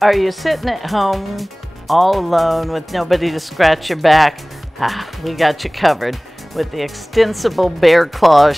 Are you sitting at home all alone with nobody to scratch your back? Ah, we got you covered with the extensible bear claw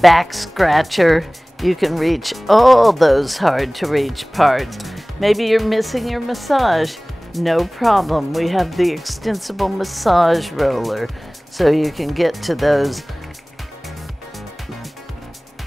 back scratcher. You can reach all those hard to reach parts. Maybe you're missing your massage. No problem. We have the extensible massage roller so you can get to those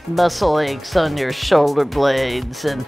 muscle aches on your shoulder blades and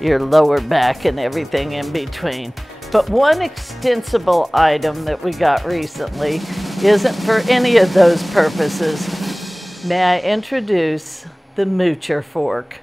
your lower back and everything in between. But one extensible item that we got recently isn't for any of those purposes. May I introduce the Moocher fork?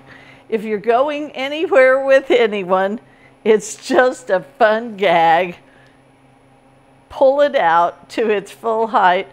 If you're going anywhere with anyone, it's just a fun gag. Pull it out to its full height,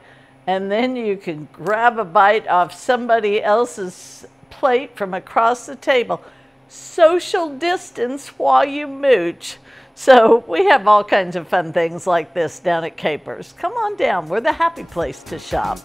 and then you can grab a bite off somebody else's plate from across the table. Social distance while you mooch. So we have all kinds of fun things like this down at Caper's. Come on down. We're the happy place to shop.